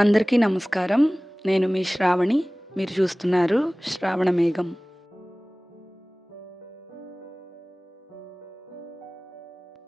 అందరికీ నమస్కారం. నేను మీ శ్రావణి. మీరు చూస్తున్నారు శ్రావణ మేఘం.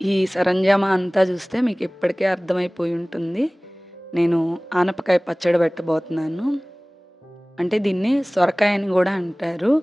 ఈ సరంజామా అంతా చూస్తే మీకు ఇప్పటికే అర్థమైపోయి ఉంటుంది. నేను ఆనపకాయ పచ్చడి పెట్టబోతున్నాను. అంటే దీన్ని సొరకాయ అని కూడా అంటారు.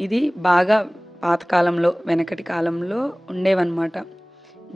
ఇది బాగా పాతకాలంలో వెనకటి కాలంలో ఉండేవన్నమాట.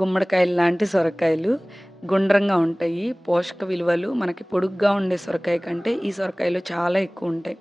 గుమ్మడికాయలు లాంటి సొరకాయలు. గుండ్రంగా ఉంటాయి. పోషక విలువలు మనకి పొడుగ్గా ఉండే సొరకాయ కంటే ఈ సొరకాయలు చాలా ఎక్కువ ఉంటాయి.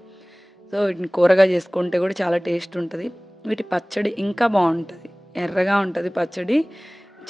సో వీటిని కూరగా చేసుకుంటే కూడా చాలా టేస్ట్ ఉంటుంది. వీటి పచ్చడి ఇంకా బాగుంటుంది. ఎర్రగా ఉంటుంది పచ్చడి.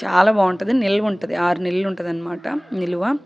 చాలా బాగుంటుంది. నిల్వ ఉంటుంది. ఆరు నెలలు ఉంటుంది అనమాట నిల్వ.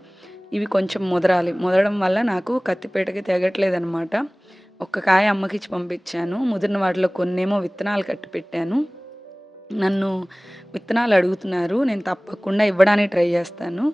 ఇవి కొంచెం ముదరాలి. ముదరడం వల్ల నాకు కత్తిపేటకి తెగట్లేదు అనమాట ఒక్క కాయ అమ్మకిచ్చి పంపించాను. ముదిరిన వాటిలో కొన్నేమో విత్తనాలు కట్టి పెట్టాను. నన్ను విత్తనాలు అడుగుతున్నారు. నేను తప్పకుండా ఇవ్వడానికి ట్రై చేస్తాను.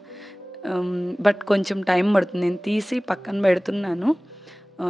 బట్ కొంచెం టైం పడుతుంది. నేను తీసి పక్కన పెడుతున్నాను.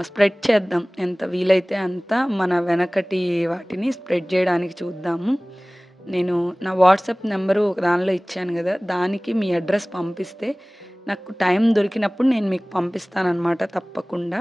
స్ప్రెడ్ చేద్దాం. ఎంత వీలైతే అంత మన వెనకటి వాటిని స్ప్రెడ్ చేయడానికి చూద్దాము. నేను నా వాట్సాప్ నెంబరు ఒక దానిలో ఇచ్చాను కదా. దానికి మీ అడ్రస్ పంపిస్తే నాకు టైం దొరికినప్పుడు నేను మీకు పంపిస్తానమాట తప్పకుండా.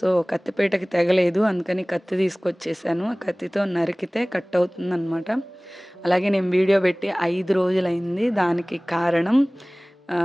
సో కత్తిపేటకి తెగలేదు. అందుకని కత్తి తీసుకొచ్చేసాను. ఆ కత్తితో నరికితే కట్ అవుతుందన్నమాట. అలాగే నేను వీడియో పెట్టి ఐదు రోజులైంది దానికి కారణం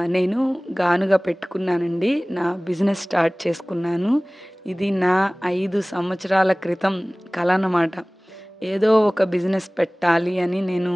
నేను గానుగా పెట్టుకున్నానండి. నా బిజినెస్ స్టార్ట్ చేసుకున్నాను. ఇది నా ఐదు సంవత్సరాల క్రితం కళ అన్నమాట. ఏదో ఒక బిజినెస్ పెట్టాలి అని నేను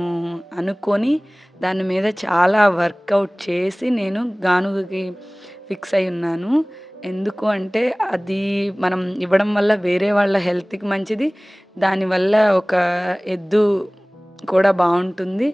అనుకొని దాని మీద చాలా వర్కౌట్ చేసి నేను గానుగకి ఫిక్స్ అయి ఉన్నాను. ఎందుకు అంటే అది మనం ఇవ్వడం వల్ల వేరే వాళ్ళ హెల్త్కి మంచిది. దానివల్ల ఒక ఎద్దు కూడా బాగుంటుంది.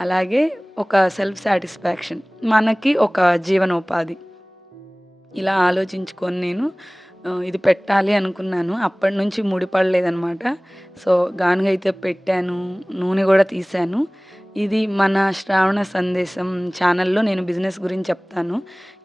అలాగే ఒక సెల్ఫ్ సాటిస్ఫాక్షన్ మనకి ఒక జీవనోపాధి. ఇలా ఆలోచించుకొని నేను ఇది పెట్టాలి అనుకున్నాను. అప్పటి నుంచి ముడిపడలేదనమాట సో గానుగ అయితే పెట్టాను నూనె కూడా తీశాను. ఇది మన శ్రావణ సందేశం ఛానల్లో నేను బిజినెస్ గురించి చెప్తాను.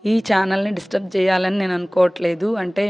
ఈ ఛానల్ని డిస్టర్బ్ చేయాలని నేను అనుకోవట్లేదు. అంటే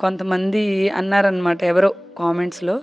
కొంతమంది అన్నారనమాట ఎవరో కామెంట్స్లో.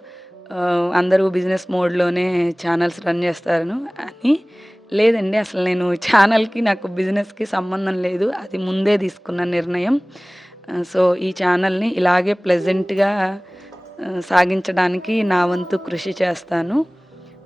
అందరూ బిజినెస్ మోడ్లోనే ఛానల్స్ రన్ చేస్తారను. అని లేదండి అసలు నేను ఛానల్కి నాకు బిజినెస్కి సంబంధం లేదు అది ముందే తీసుకున్న నిర్ణయం. సో ఈ ఛానల్ని ఇలాగే ప్లెజెంట్గా సాగించడానికి నా వంతు కృషి చేస్తాను.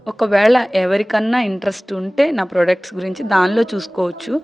ఒకవేళ ఎవరికన్నా ఇంట్రెస్ట్ ఉంటే నా ప్రొడక్ట్స్ గురించి దానిలో చూసుకోవచ్చు.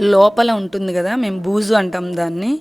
లోపల ఉంటుంది కదా మేము బూజు అంటాం దాన్ని.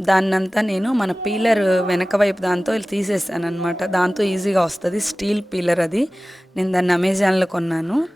దాన్నంతా నేను మన పీలర్ వెనక వైపు దాంతో తీసేసాను అనమాట దాంతో ఈజీగా వస్తుంది స్టీల్ పీలర్ అది. నేను దాన్ని అమెజాన్లో కొన్నాను.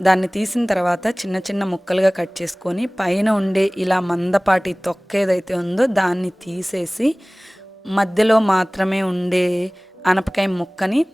దాన్ని తీసిన తర్వాత చిన్న చిన్న ముక్కలుగా కట్ చేసుకొని పైన ఉండే ఇలా మందపాటి తొక్క ఏదైతే ఉందో దాన్ని తీసేసి మధ్యలో మాత్రమే ఉండే అనపకాయ ముక్కని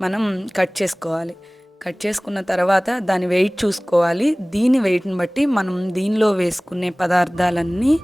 మనం కట్ చేసుకోవాలి. కట్ చేసుకున్న తర్వాత దాని వెయిట్ చూసుకోవాలి. దీని వెయిట్ని బట్టి మనం దీనిలో వేసుకునే పదార్థాలన్నీ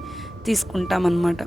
తీసుకుంటామన్నమాట.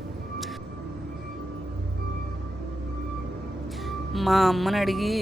మా అమ్మని అడిగి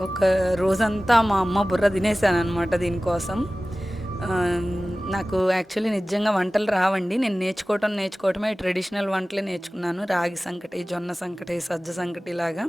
ఒక రోజంతా మా అమ్మ బుర్ర తినేసాను అనమాట దీనికోసం నాకు యాక్చువల్లీ నిజంగా వంటలు రావండి. నేను నేర్చుకోవటం నేర్చుకోవటమే ట్రెడిషనల్ వంటలే నేర్చుకున్నాను. రాగి సంకటి జొన్న సంకటి సజ్జ సంకటి లాగా.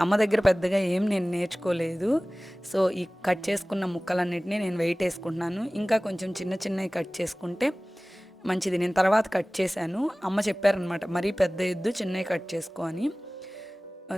అమ్మ దగ్గర పెద్దగా ఏం నేను నేర్చుకోలేదు. సో ఈ కట్ చేసుకున్న ముక్కలన్నిటినీ నేను వెయిట్ వేసుకుంటున్నాను. ఇంకా కొంచెం చిన్న చిన్నవి కట్ చేసుకుంటే మంచిది. నేను తర్వాత కట్ చేశాను. అమ్మ చెప్పారనమాట మరీ పెద్ద ఎద్దు చిన్నవి కట్ చేసుకో అని.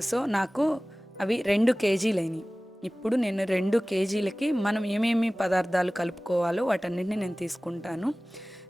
సో నాకు అవి రెండు కేజీలైనవి ఇప్పుడు నేను రెండు కేజీలకి మనం ఏమేమి పదార్థాలు కలుపుకోవాలో వాటన్నిటిని నేను తీసుకుంటాను.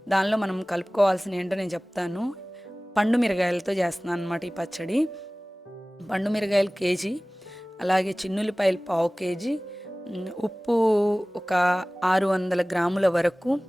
దానిలో మనం కలుపుకోవాల్సిన ఏంటో నేను చెప్తాను. పండు మిరగాయలతో చేస్తున్నాను అనమాట ఈ పచ్చడి. పండు మిరగాయలు కేజీ అలాగే చిన్నులపాయలు పావు కేజీ ఉప్పు ఒక ఆరు వందల గ్రాముల వరకు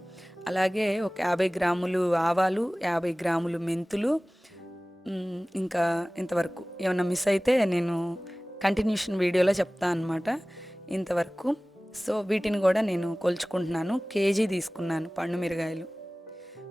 అలాగే ఒక యాభై గ్రాములు ఆవాలు యాభై గ్రాములు మెంతులు ఇంకా ఇంతవరకు. ఏమన్నా మిస్ అయితే నేను కంటిన్యూషన్ వీడియోలో చెప్తాను అనమాట ఇంతవరకు. సో వీటిని కూడా నేను కొలుచుకుంటున్నాను. కేజీ తీసుకున్నాను పండు మిరగాయలు.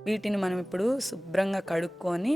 వీటిని మనం ఇప్పుడు శుభ్రంగా కడుక్కొని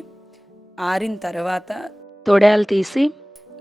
ఆరిన తర్వాత తొడయాలు తీసి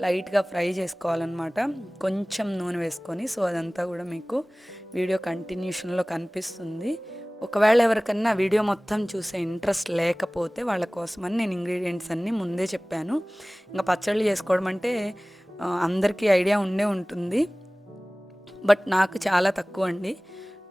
లైట్గా ఫ్రై చేసుకోవాలన్నమాట. కొంచెం నూనె వేసుకొని సో అదంతా కూడా మీకు వీడియో కంటిన్యూషన్లో కనిపిస్తుంది. ఒకవేళ ఎవరికన్నా వీడియో మొత్తం చూసే ఇంట్రెస్ట్ లేకపోతే వాళ్ళ కోసమని నేను ఇంగ్రీడియంట్స్ అన్నీ ముందే చెప్పాను. ఇంకా పచ్చళ్ళు చేసుకోవడం అంటే అందరికీ ఐడియా ఉండే ఉంటుంది. బట్ నాకు చాలా తక్కువ అండి.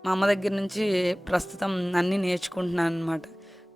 మా అమ్మ దగ్గర నుంచి ప్రస్తుతం అన్నీ నేర్చుకుంటున్నాను అనమాట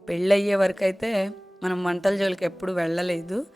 పెళ్ళయ్యే వరకు అయితే మనం వంటల జోలికి ఎప్పుడు వెళ్ళలేదు.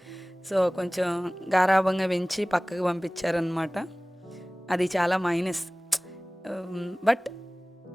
సో కొంచెం గారాభంగా పెంచి పక్కకు పంపించారనమాట అది చాలా మైనస్. బట్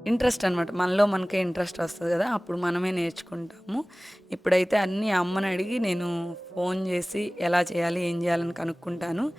ఇంట్రెస్ట్ అనమాట మనలో మనకే ఇంట్రెస్ట్ వస్తుంది కదా అప్పుడు మనమే నేర్చుకుంటాము. ఇప్పుడైతే అన్నీ అమ్మని అడిగి నేను ఫోన్ చేసి ఎలా చేయాలి ఏం చేయాలని కనుక్కుంటాను.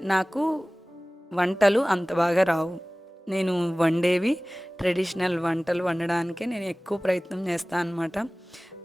నాకు వంటలు అంత బాగా రావు. నేను వండేవి ట్రెడిషనల్ వంటలు వండడానికే నేను ఎక్కువ ప్రయత్నం చేస్తాను అనమాట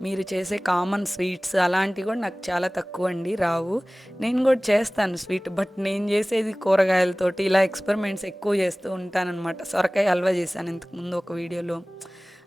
మీరు చేసే కామన్ స్వీట్స్ అలాంటివి కూడా నాకు చాలా తక్కువ అండి రావు. నేను కూడా చేస్తాను స్వీట్ బట్ నేను చేసేది కూరగాయలతోటి ఇలా ఎక్స్పెరిమెంట్స్ ఎక్కువ చేస్తూ ఉంటానన్నమాట. సొరకాయ హల్వా చేశాను ఇంతకుముందు ఒక వీడియోలో.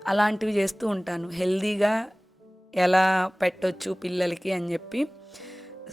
అలాంటివి చేస్తూ ఉంటాను. హెల్దీగా ఎలా పెట్టొచ్చు పిల్లలకి అని చెప్పి.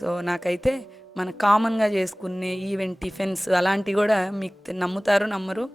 సో నాకైతే మన కామన్గా చేసుకునే ఈవెన్ టిఫిన్స్ అలాంటివి కూడా మీకు నమ్ముతారు నమ్మరు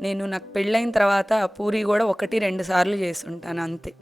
నేను నాకు పెళ్ళైన తర్వాత పూరి కూడా ఒకటి రెండు సార్లు చేస్తుంటాను అంతే.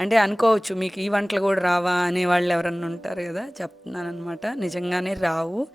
అంటే అనుకోవచ్చు మీకు ఈ వంటలు కూడా రావా? అనే వాళ్ళు ఎవరన్నా ఉంటారు కదా చెప్తున్నాను అనమాట నిజంగానే రావు.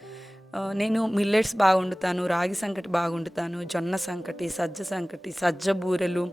నేను మిల్లెట్స్ బాగుండుతాను రాగి సంకటి బాగుండుతాను జొన్న సంకటి సజ్జ సంకటి సజ్జ బూరెలు.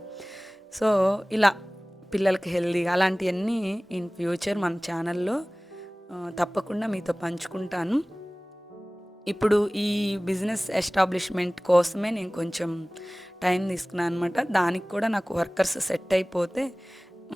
సో ఇలా పిల్లలకి హెల్దీగా అలాంటివన్నీ ఇన్ ఫ్యూచర్ మన ఛానల్లో తప్పకుండా మీతో పంచుకుంటాను. ఇప్పుడు ఈ బిజినెస్ ఎస్టాబ్లిష్మెంట్ కోసమే నేను కొంచెం టైం తీసుకున్నాను అనమాట దానికి కూడా నాకు వర్కర్స్ సెట్ అయిపోతే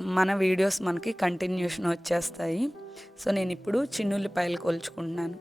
మన వీడియోస్ మనకి కంటిన్యూషన్ వచ్చేస్తాయి. సో నేను ఇప్పుడు చిన్నుల్లిపాయలు కొలుచుకుంటున్నాను.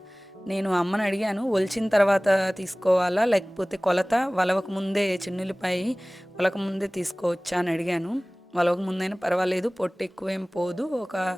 నేను అమ్మని అడిగాను ఒలిచిన తర్వాత తీసుకోవాలా? లేకపోతే కొలత? వలవక ముందే చిన్నుల్లిపాయ వలక ముందే తీసుకోవచ్చా? అని అడిగాను. వలవక ముందైనా పర్వాలేదు పొట్టు ఎక్కువేం పోదు ఒక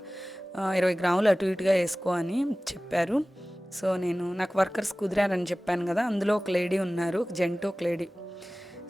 ఇరవై గ్రాములు అటు ఇటుగా వేసుకో అని చెప్పారు. సో నేను నాకు వర్కర్స్ కుదిరారని చెప్పాను కదా అందులో ఒక లేడీ ఉన్నారు ఒక ఒక లేడీ.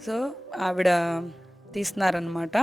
సో ఆవిడ తీస్తున్నారనమాట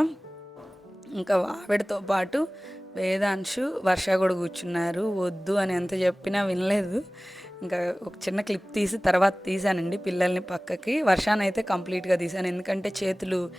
ఇంకా ఆవిడతో పాటు వేదాంశు వర్ష కూడా కూర్చున్నారు. వద్దు అని ఎంత చెప్పినా వినలేదు. ఇంకా ఒక చిన్న క్లిప్ తీసి తర్వాత తీశానండి పిల్లల్ని పక్కకి. వర్షాన్ని అయితే కంప్లీట్గా తీసాను ఎందుకంటే చేతులు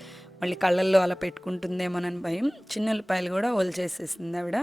మళ్ళీ కళ్ళల్లో అలా పెట్టుకుంటుందేమోనని భయం. చిన్న ఉల్లిపాయలు కూడా ఒలిచేసేసింది ఆవిడ.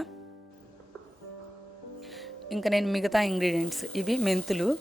ఇంకా నేను మిగతా ఇంగ్రీడియంట్స్ ఇవి మెంతులు.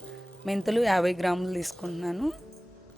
మెంతులు యాభై గ్రాములు తీసుకుంటున్నాను.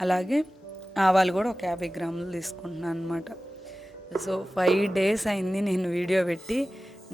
అలాగే ఆవాలు కూడా ఒక యాభై గ్రాములు తీసుకుంటున్నాను అనమాట సో ఫైవ్ డేస్ అయింది నేను వీడియో పెట్టి.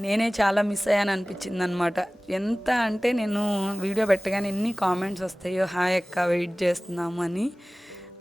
నేనే చాలా మిస్ అయ్యాను అనిపించింది అనమాట ఎంత అంటే నేను వీడియో పెట్టగానే ఎన్ని కామెంట్స్ వస్తాయో హాయ్ అక్క వెయిట్ చేస్తున్నాము అని.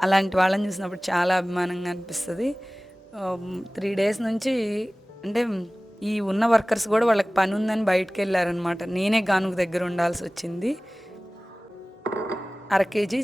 అలాంటి వాళ్ళని చూసినప్పుడు చాలా అభిమానంగా అనిపిస్తుంది. త్రీ um, డేస్ నుంచి అంటే ఈ ఉన్న వర్కర్స్ కూడా వాళ్ళకి పని ఉందని బయటకు వెళ్ళారనమాట నేనే గానుకు దగ్గర ఉండాల్సి వచ్చింది. అర కేజీ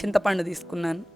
చింతపండు తీసుకున్నాను.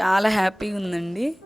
చాలా హ్యాపీగా ఉందండి.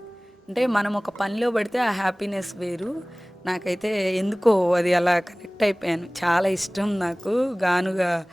అంటే మనం ఒక పనిలో పడితే ఆ హ్యాపీనెస్ వేరు. నాకైతే ఎందుకో అది అలా కనెక్ట్ అయిపోయాను. చాలా ఇష్టం నాకు గానుగా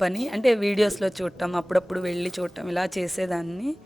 పని. అంటే వీడియోస్లో చూడటం అప్పుడప్పుడు వెళ్ళి చూడటం ఇలా చేసేదాన్ని.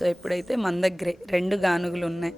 సో ఇప్పుడైతే మన దగ్గరే రెండు గానుగులు ఉన్నాయి.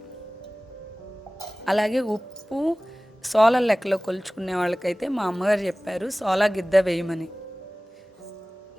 అలాగే ఉప్పు సోల లెక్కలో కొలుచుకునే వాళ్ళకైతే మా అమ్మగారు చెప్పారు సోలా గిద్ద వేయమని.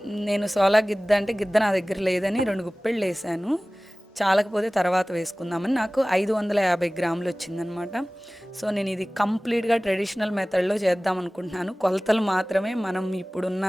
నేను సోలా గిద్ద అంటే గిద్ద నా దగ్గర లేదని రెండు గుప్పెళ్ళు వేసాను. చాలకపోతే తర్వాత వేసుకుందామని నాకు ఐదు వందల యాభై గ్రాములు వచ్చిందనమాట. సో నేను ఇది కంప్లీట్గా ట్రెడిషనల్ మెథడ్లో చేద్దాం అనుకుంటున్నాను. కొలతలు మాత్రమే మనం ఇప్పుడున్న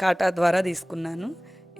కాటా ద్వారా తీసుకున్నాను.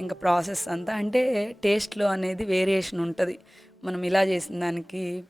ఇంకా ప్రాసెస్ అంతా అంటే టేస్ట్లో అనేది వేరియేషన్ ఉంటుంది. మనం ఇలా చేసిన దానికి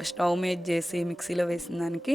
స్టవ్ మీద చేసి మిక్సీలో వేసిన దానికి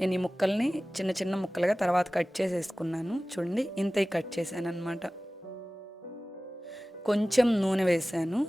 నేను ఈ ముక్కల్ని చిన్న చిన్న ముక్కలుగా తర్వాత కట్ చేసేసుకున్నాను. చూడండి ఇంతవి కట్ చేశాను అనమాట కొంచెం నూనె వేసాను.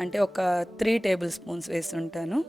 అంటే ఒక త్రీ టేబుల్ స్పూన్స్ వేసి ఉంటాను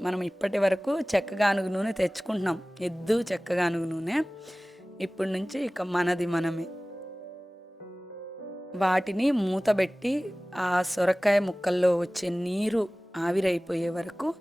మనం ఇప్పటి వరకు చెక్కగానుగు నూనె తెచ్చుకుంటున్నాం. ఎద్దు చెక్కగానుగు నూనె. ఇప్పటి నుంచి ఇక మనది మనమే. వాటిని మూతబెట్టి ఆ సొరకాయ ముక్కల్లో వచ్చే నీరు ఆవిరైపోయే వరకు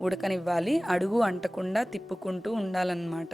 ఉడకనివ్వాలి. అడుగు అంటకుండా తిప్పుకుంటూ ఉండాలన్నమాట.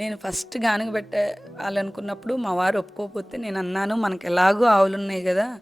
నేను ఫస్ట్ గానుగ పెట్టాలనుకున్నప్పుడు మా వారు ఒప్పుకోకపోతే నేను అన్నాను మనకి ఎలాగో ఆవులు ఉన్నాయి కదా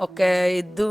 ఒక ఎద్దు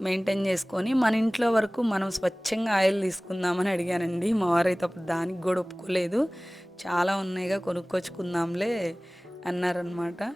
మెయింటైన్ చేసుకొని మన ఇంట్లో వరకు మనం స్వచ్ఛంగా ఆయిల్ తీసుకుందామని అడిగానండి. మా వారు అయితే అప్పుడు దానికి కూడా ఒప్పుకోలేదు. చాలా ఉన్నాయిగా కొనుక్కొచ్చుకుందాంలే అన్నారనమాట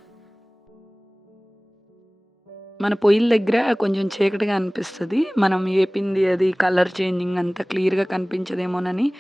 మన పొయ్యిల దగ్గర కొంచెం చీకటిగా అనిపిస్తుంది. మనం ఏపింది అది కలర్ చేంజింగ్ అంతా క్లియర్గా కనిపించదేమోనని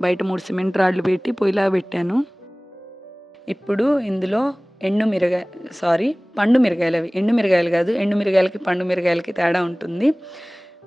బయట మూడు సిమెంట్ రాళ్ళు పెట్టి పొయ్యిలా పెట్టాను. ఇప్పుడు ఇందులో ఎండు మిరగాయ సారీ పండు మిరగాయలు అవి. ఎండు మిరగాయలు కాదు ఎండు మిరగాయలకి పండు మిరగాయలకి తేడా ఉంటుంది.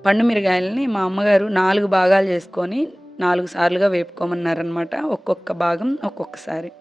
పండు మిరగాయలని మా అమ్మగారు నాలుగు భాగాలు చేసుకొని నాలుగు సార్లుగా వేపుకోమన్నారనమాట ఒక్కొక్క భాగం ఒక్కొక్కసారి.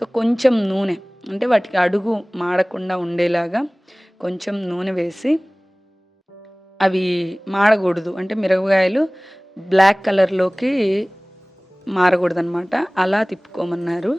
సో కొంచెం నూనె అంటే వాటికి అడుగు మాడకుండా ఉండేలాగా కొంచెం నూనె వేసి అవి మాడకూడదు. అంటే మిరపకాయలు బ్లాక్ కలర్లోకి మారకూడదనమాట అలా తిప్పుకోమన్నారు.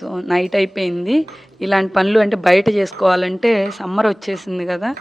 సో నైట్ అయిపోయింది. ఇలాంటి పనులు అంటే బయట చేసుకోవాలంటే సమ్మర్ వచ్చేసింది కదా.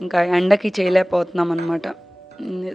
ఇంకా ఎండకి చేయలేకపోతున్నాం అనమాట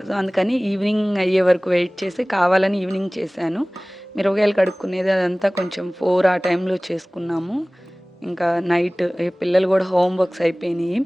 సో అందుకని ఈవినింగ్ అయ్యే వరకు వెయిట్ చేసి కావాలని ఈవినింగ్ చేశాను. మిరపకాయలు కడుక్కునేది అదంతా కొంచెం ఫోర్ ఆ టైంలో చేసుకున్నాము. ఇంకా నైట్ పిల్లలు కూడా హోంవర్క్స్ అయిపోయినాయి.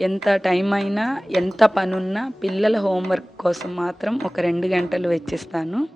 ఎంత టైం అయినా ఎంత పనున్నా పిల్లల హోంవర్క్ కోసం మాత్రం ఒక రెండు గంటలు వెచ్చిస్తాను.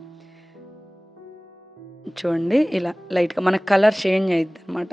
చూడండి ఇలా లైట్గా మనకు కలర్ చేంజ్ అయ్యిద్ది అనమాట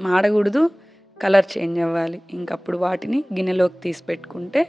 మాడకూడదు కలర్ చేంజ్ అవ్వాలి. ఇంకప్పుడు వాటిని గిన్నెలోకి తీసి పెట్టుకుంటే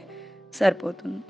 సరిపోతుంది.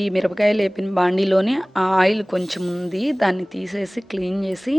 ఈ మిరపకాయలు వేపిన బాండీలోనే ఆ ఆయిల్ కొంచెం ఉంది. దాన్ని తీసేసి క్లీన్ చేసి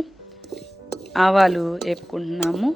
ఆవాలు వేపుకుంటున్నాము.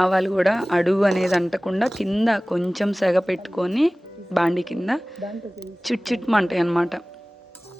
ఆవాలు కూడా అడుగు అనేది అంటకుండా కింద కొంచెం సెగ పెట్టుకొని బాండీ కింద చిట్ చిట్మంటాయి అనమాట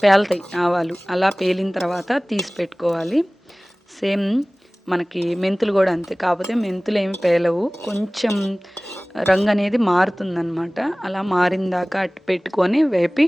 పేలుతాయి ఆవాలు. అలా పేలిన తర్వాత తీసి పెట్టుకోవాలి. సేమ్ మనకి మెంతులు కూడా అంతే. కాకపోతే మెంతులు ఏమి పేలవు. కొంచెం రంగు అనేది మారుతుందన్నమాట. అలా మారిందాక అట్టు పెట్టుకొని వేపి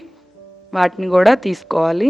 వాటిని కూడా తీసుకోవాలి.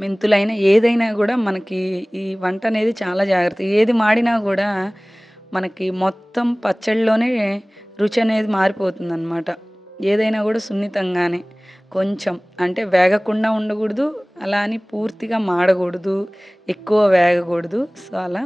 మెంతులైన ఏదైనా కూడా మనకి ఈ వంట అనేది చాలా జాగ్రత్త ఏది మాడినా కూడా మనకి మొత్తం పచ్చడిలోనే రుచి అనేది మారిపోతుంది అనమాట ఏదైనా కూడా సున్నితంగానే కొంచెం అంటే వేగకుండా ఉండకూడదు అలా అని పూర్తిగా మాడకూడదు ఎక్కువ వేగకూడదు. సో అలా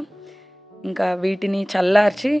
ఇంకా వీటిని చల్లార్చి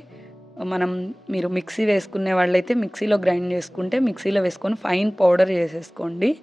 మనం మీరు మిక్సీ వేసుకునే వాళ్ళైతే మిక్సీలో గ్రైండ్ చేసుకుంటే మిక్సీలో వేసుకొని ఫైన్ పౌడర్ చేసేసుకోండి.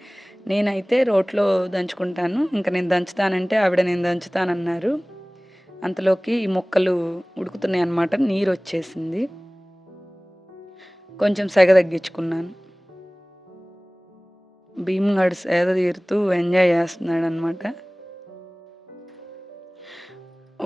నేనైతే రోట్లో దంచుకుంటాను. ఇంకా నేను దంచుతానంటే ఆవిడ నేను దంచుతానన్నారు. అంతలోకి ఈ మొక్కలు ఉడుకుతున్నాయి అన్నమాట నీరు వచ్చేసింది. కొంచెం సెగ తగ్గించుకున్నాను. భీమ్గఢ్ సేద తీరుతూ ఎంజాయ్ చేస్తున్నాడు అనమాట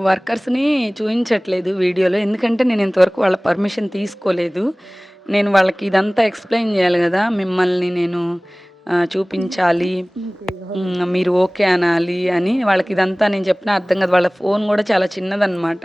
వర్కర్స్ని చూపించట్లేదు వీడియోలో. ఎందుకంటే నేను ఇంతవరకు వాళ్ళ పర్మిషన్ తీసుకోలేదు. నేను వాళ్ళకి ఇదంతా ఎక్స్ప్లెయిన్ చేయాలి కదా. మిమ్మల్ని నేను చూపించాలి. మీరు ఓకే అనాలి అని వాళ్ళకి ఇదంతా నేను చెప్పిన అర్థం కదా. వాళ్ళ ఫోన్ కూడా చాలా చిన్నదన్నమాట.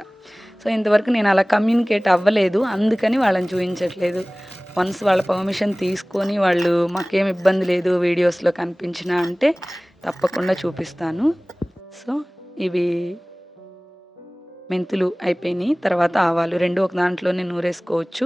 సో ఇంతవరకు నేను అలా కమ్యూనికేట్ అవ్వలేదు. అందుకని వాళ్ళని చూపించట్లేదు వన్స్ వాళ్ళ పర్మిషన్ తీసుకొని వాళ్ళు మాకేం ఇబ్బంది లేదు వీడియోస్లో కనిపించిన అంటే తప్పకుండా చూపిస్తాను. సో ఇవి మెంతులు అయిపోయినాయి. తర్వాత ఆవాలు రెండు ఒక దాంట్లోనే నూరేసుకోవచ్చు.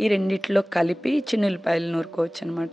ఈ రెండిట్లో కలిపి చిన్నుల్లిపాయలు నూరుకోవచ్చు అనమాట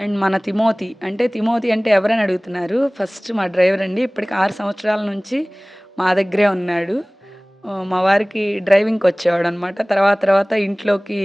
అండ్ మన తిమోతి అంటే తిమోతి అంటే ఎవరని అడుగుతున్నారు? ఫస్ట్ మా డ్రైవర్ అండి. ఇప్పటికి ఆరు సంవత్సరాల నుంచి మా దగ్గరే ఉన్నాడు. మా వారికి డ్రైవింగ్కి వచ్చేవాడు అనమాట తర్వాత తర్వాత ఇంట్లోకి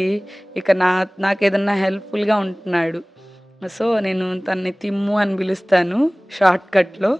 ఇక నా నాకు ఏదన్నా హెల్ప్ఫుల్గా ఉంటున్నాడు. సో నేను తన్ని తిమ్ము అని పిలుస్తాను షార్ట్ కట్లో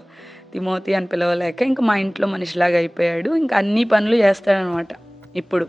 తిమోతి అని పిలవలేక ఇంకా మా ఇంట్లో మనిషిలాగా అయిపోయాడు. ఇంకా అన్ని పనులు చేస్తాడనమాట. ఇప్పుడు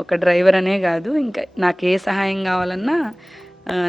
ఒక డ్రైవర్ అనే కాదు ఇంకా నాకు ఏ సహాయం కావాలన్నా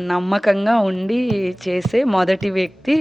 నమ్మకంగా ఉండి చేసే మొదటి వ్యక్తి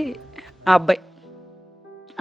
ఆ అబ్బాయి.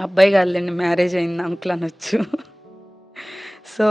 అబ్బాయి కాదులేండి మ్యారేజ్ అయింది అంకుల్ అనొచ్చు. సో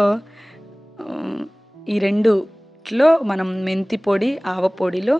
ఈ రెండులో మనం మెంతి పొడి ఆవ పొడిలో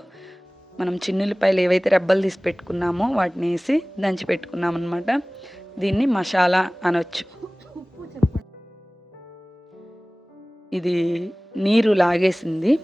మనం చిన్నులపాయలు ఏవైతే రెబ్బలు తీసి పెట్టుకున్నామో వాటిని వేసి దంచి పెట్టుకున్నాం అనమాట దీన్ని మసాలా అనొచ్చు. ఇది నీరు లాగేసింది.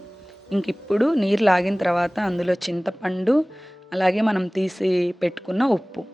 ఇంక ఇప్పుడు నీరు లాగిన తర్వాత అందులో చింతపండు అలాగే మనం తీసి పెట్టుకున్న ఉప్పు.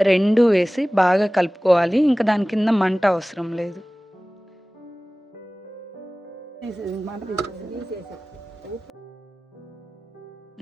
రెండు వేసి బాగా కలుపుకోవాలి. ఇంకా దాని కింద మంట అవసరం లేదు.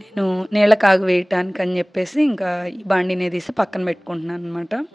నేను నీళ్ళ కాగు వేయటానికి అని చెప్పేసి ఇంకా ఈ బాండినే తీసి పక్కన పెట్టుకుంటున్నాను అనమాట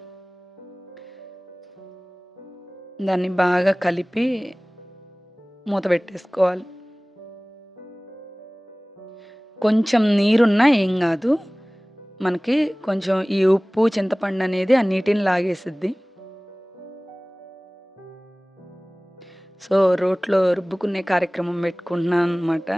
దాన్ని బాగా కలిపి మూత పెట్టేసుకోవాలి. కొంచెం నీరున్నా ఏం కాదు. మనకి కొంచెం ఈ ఉప్పు చింతపండు అనేది ఆ నీటిని లాగేసిద్ది. సో రోట్లో రుబ్బుకునే కార్యక్రమం పెట్టుకుంటున్నాను అనమాట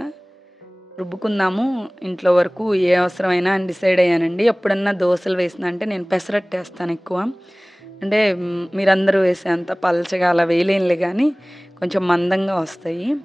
రుబ్బుకుందాము ఇంట్లో వరకు ఏ అవసరమైనా అని డిసైడ్ అయ్యానండి. ఎప్పుడన్నా దోశలు వేసినా అంటే నేను పెసరట్టు వేస్తాను ఎక్కువ. అంటే మీరందరూ వేసేంత పలచగా అలా వేయలేనులే కానీ కొంచెం మందంగా వస్తాయి.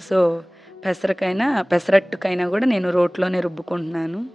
సో పెసరకైనా పెసరట్టుకైనా కూడా నేను రోట్లోనే రుబ్బుకుంటున్నాను.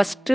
ఫస్ట్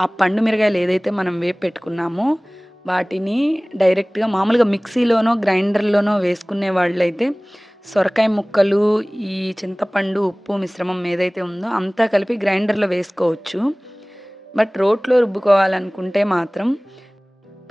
ఆ పండు మిరగాయలు ఏదైతే మనం వేపు పెట్టుకున్నామో వాటిని డైరెక్ట్గా మామూలుగా మిక్సీలోనో గ్రైండర్లోనో వేసుకునే వాళ్ళైతే సొరకాయ ముక్కలు ఈ చింతపండు ఉప్పు మిశ్రమం ఏదైతే ఉందో అంతా కలిపి గ్రైండర్లో వేసుకోవచ్చు. బట్ రోట్లో రుబ్బుకోవాలనుకుంటే మాత్రం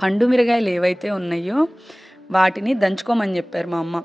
పండు మిరగాయలు ఏవైతే ఉన్నాయో వాటిని దంచుకోమని చెప్పారు మా అమ్మ.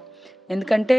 ఎందుకంటే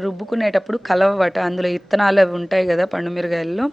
రుబ్బుకునేటప్పుడు కలవట అందులో ఇత్తనాలు అవి ఉంటాయి కదా పండు మిరగాయల్లో.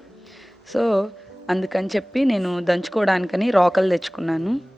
సో అందుకని చెప్పి నేను దంచుకోవడానికని రోకలు తెచ్చుకున్నాను.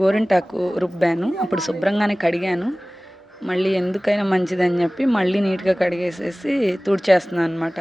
గోరింటాకు రుబ్బాను. అప్పుడు శుభ్రంగానే కడిగాను. మళ్ళీ ఎందుకైనా మంచిదని చెప్పి మళ్ళీ నీట్గా కడిగేసేసి తుడిచేస్తున్నాను అనమాట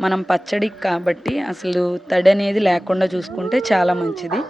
మనం పచ్చడి కాబట్టి అసలు తడి అనేది లేకుండా చూసుకుంటే చాలా మంచిది.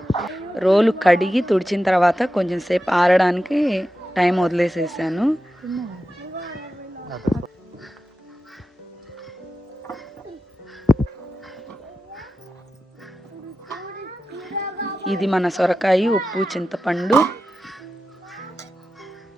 రోలు కడిగి తుడిచిన తర్వాత కొంచెం సేపు ఆరడానికి టైం వదిలేసేసాను. ఇది మన సొరకాయ ఉప్పు చింతపండు.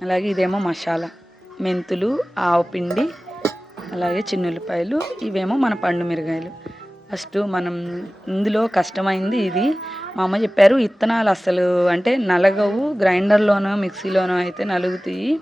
అలాగే ఇదేమో మసాలా. మెంతులు ఆవు పిండి అలాగే చిన్నుల్లిపాయలు ఇవేమో మన పండు మిరగాయలు. ఫస్ట్ మనం ఇందులో కష్టమైంది ఇది. మా అమ్మ చెప్పారు ఇత్తనాలు అసలు అంటే నలగవు. గ్రైండర్లోనో మిక్సీలోనో అయితే నలుగుతాయి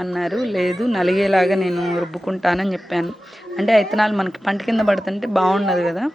అన్నారు. లేదు నలిగేలాగా నేను రుబ్బుకుంటానని చెప్పాను. అంటే ఆ ఇత్తనాలు మనకి పంట కింద పడుతుంటే బాగుండదు కదా.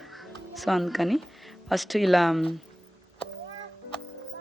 సో అందుకని ఫస్ట్ ఇలా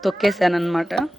తొక్కేసాను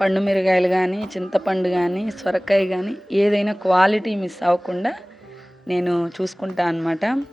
పండు మిరగాయలు కానీ చింతపండు కానీ సొరకాయ కానీ ఏదైనా క్వాలిటీ మిస్ అవ్వకుండా నేను చూసుకుంటా అనమాట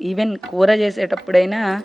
ఈవెన్ కూర చేసేటప్పుడైనా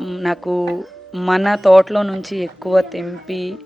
నాకు మన తోటలో నుంచి ఎక్కువ తెంపి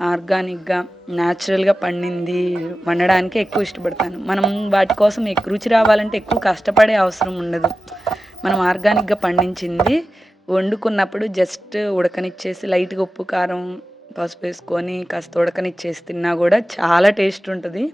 ఆర్గానిక్గా న్యాచురల్గా పండింది వండడానికే ఎక్కువ ఇష్టపడతాను. మనం వాటి కోసం ఎక్కువ రుచి రావాలంటే ఎక్కువ కష్టపడే అవసరం ఉండదు. మనం ఆర్గానిక్గా పండించింది వండుకున్నప్పుడు జస్ట్ ఉడకనిచ్చేసి లైట్గా ఉప్పు కారం పసుపు వేసుకొని కాస్త ఉడకనిచ్చేసి తిన్నా కూడా చాలా టేస్ట్ ఉంటుంది.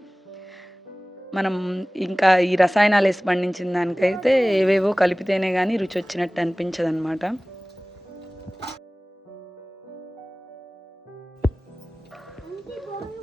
మనం ఇంకా ఈ రసాయనాలు వేసి పండించిన దానికైతే ఏవేవో కలిపితేనే కానీ రుచి వచ్చినట్టు అనిపించదు అనమాట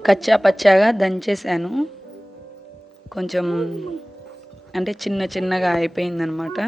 కచ్చా పచ్చాగా దంచేసాను. కొంచెం అంటే చిన్న చిన్నగా అయిపోయిందనమాట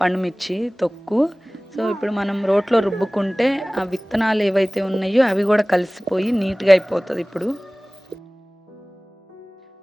పండుమిర్చి తొక్కు. సో ఇప్పుడు మనం రోట్లో రుబ్బుకుంటే ఆ విత్తనాలు ఏవైతే ఉన్నాయో అవి కూడా కలిసిపోయి నీట్గా అయిపోతుంది ఇప్పుడు.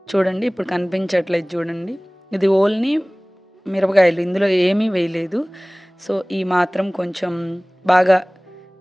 చూడండి ఇప్పుడు కనిపించట్లేదు చూడండి. ఇది ఓన్లీ మిరపకాయలు ఇందులో ఏమీ వేయలేదు. సో ఈ మాత్రం కొంచెం బాగా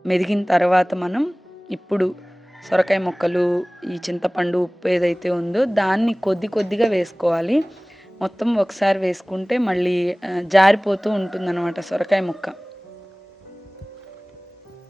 మెదిగిన తర్వాత మనం ఇప్పుడు సొరకాయ ముక్కలు ఈ చింతపండు ఉప్పు ఏదైతే ఉందో దాన్ని కొద్ది కొద్దిగా వేసుకోవాలి. మొత్తం ఒకసారి వేసుకుంటే మళ్ళీ జారిపోతూ ఉంటుందన్నమాట సొరకాయ ముక్క.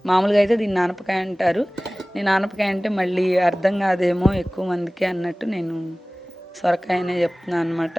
మామూలుగా అయితే దీన్ని ఆనపకాయ అంటారు. నేను ఆనపకాయ అంటే మళ్ళీ అర్థం కాదేమో ఎక్కువ మందికి అన్నట్టు నేను సొరకాయ అనే చెప్తున్నాను అనమాట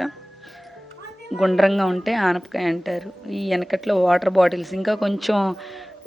గుండ్రంగా ఉంటే ఆనపకాయ అంటారు. ఈ వెనకట్లో వాటర్ బాటిల్స్. ఇంకా కొంచెం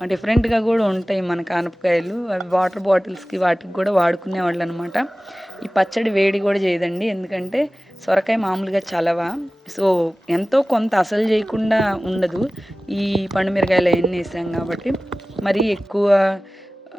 డిఫరెంట్గా కూడా ఉంటాయి మన కానపకాయలు. అవి వాటర్ బాటిల్స్కి వాటికి కూడా వాడుకునేవాళ్ళు అనమాట ఈ పచ్చడి వేడి కూడా చేయదండి. ఎందుకంటే సొరకాయ మామూలుగా చలవ. సో ఎంతో కొంత అసలు చేయకుండా ఉండదు. ఈ పండుమిరకాయలు అవన్నీ వేసాం కాబట్టి. మరీ ఎక్కువ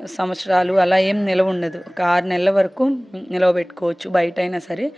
సంవత్సరాలు అలా ఏం నిలవ ఉండదు. ఒక ఆరు నెలల వరకు నిలవ పెట్టుకోవచ్చు. బయట అయినా సరే.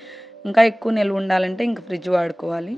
ఇంకా ఎక్కువ నిల్వ ఉండాలంటే ఇంకా ఫ్రిడ్జ్ వాడుకోవాలి.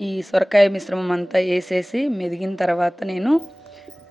ఈ సొరకాయ మిశ్రమం అంతా వేసేసి మెదిగిన తర్వాత నేను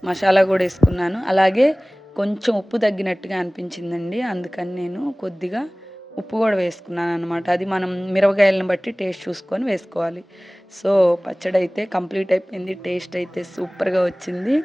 మసాలా కూడా వేసుకున్నాను. అలాగే కొంచెం ఉప్పు తగ్గినట్టుగా అనిపించిందండి. అందుకని నేను కొద్దిగా ఉప్పు కూడా వేసుకున్నాను అనమాట అది మనం మిరపకాయలను బట్టి టేస్ట్ చూసుకొని వేసుకోవాలి. సో పచ్చడి అయితే కంప్లీట్ అయిపోయింది. టేస్ట్ అయితే సూపర్గా వచ్చింది.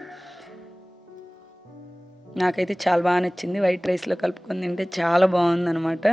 నాకైతే చాలా బాగా నచ్చింది. వైట్ రైస్లో కలుపుకొని తింటే చాలా బాగుందనమాట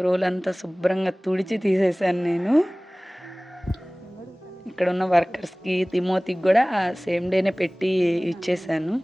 రోల్ అంతా శుభ్రంగా తుడిచి తీసేసాను నేను. ఇక్కడ ఉన్న వర్కర్స్కి తిమోతికి కూడా సేమ్ డేనే పెట్టి ఇచ్చేసాను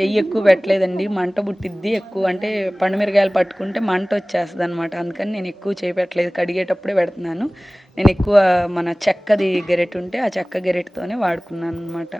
చెయ్యి ఎక్కువ పెట్టలేదండి మంట పుట్టిద్ది ఎక్కువ. అంటే పండుమిరకాయలు పట్టుకుంటే మంట వచ్చేస్తుంది అనమాట అందుకని నేను ఎక్కువ చేయి పెట్టలేదు కడిగేటప్పుడే పెడుతున్నాను. నేను ఎక్కువ మన చెక్కది గెరెట్ ఉంటే ఆ చెక్క గెరెట్తోనే వాడుకున్నాను అనమాట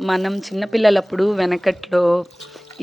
మనం చిన్నపిల్లలప్పుడు వెనకట్లో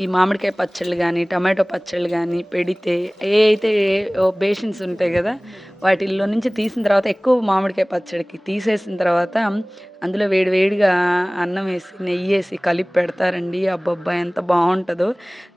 ఈ మామిడికాయ పచ్చళ్ళు కానీ టమాటో పచ్చళ్ళు కానీ పెడితే ఏ అయితే బేషన్స్ ఉంటాయి కదా వాటిల్లో నుంచి తీసిన తర్వాత ఎక్కువ మామిడికాయ పచ్చడికి తీసేసిన తర్వాత అందులో వేడి వేడిగా అన్నం వేసి నెయ్యి వేసి కలిపి పెడతారండి. అబ్బబ్బా ఎంత బాగుంటుందో.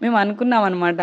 మేము అనుకున్నాం అనమాట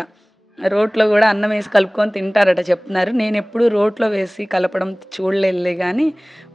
రోట్లో కూడా అన్నం వేసి కలుపుకొని తింటారట చెప్తున్నారు. నేను ఎప్పుడు రోట్లో వేసి కలపడం చూడలేదులే కానీ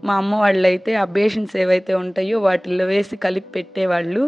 మా అమ్మ వాళ్ళు అయితే ఆ బేషన్స్ ఏవైతే ఉంటాయో వాటిల్లో వేసి కలిపి పెట్టేవాళ్ళు.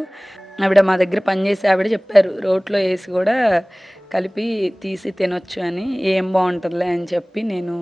ఆవిడ మా దగ్గర పనిచేసి ఆవిడ చెప్పారు రోట్లో వేసి కూడా కలిపి తీసి తినొచ్చు అని ఏం బాగుంటుందిలే అని చెప్పి నేను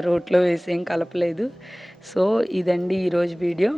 రోట్లో వేసి ఏం కలపలేదు. సో ఇదండి ఈరోజు వీడియో.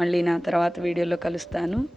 మళ్ళీ నా తర్వాత వీడియోలో కలుస్తాను.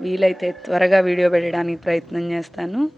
వీలైతే త్వరగా వీడియో పెట్టడానికి ప్రయత్నం చేస్తాను.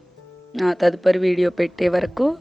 నా తదుపరి వీడియో పెట్టే వరకు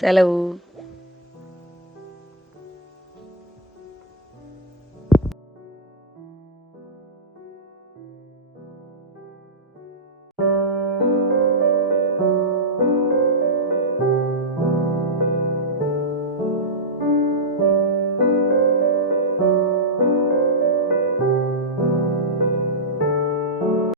సెలవు.